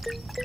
Thank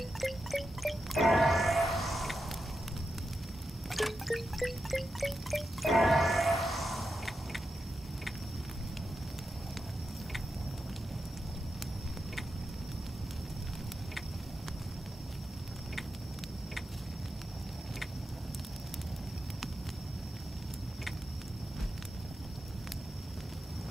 you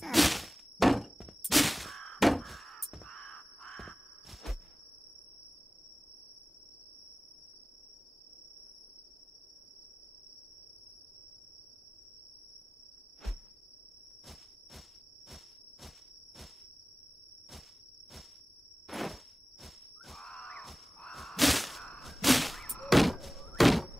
time.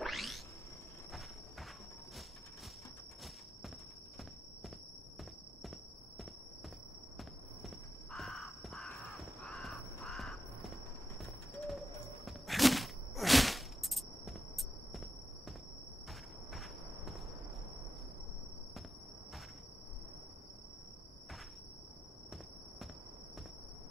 you.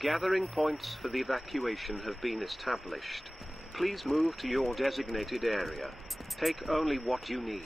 Gathering points for the evacuation have been established. Please move to your designated area. Take only what you need.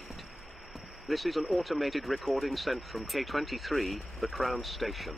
This is an automated recording sent from K23, the Crown Station.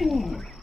Ooh.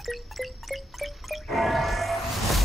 Thank you.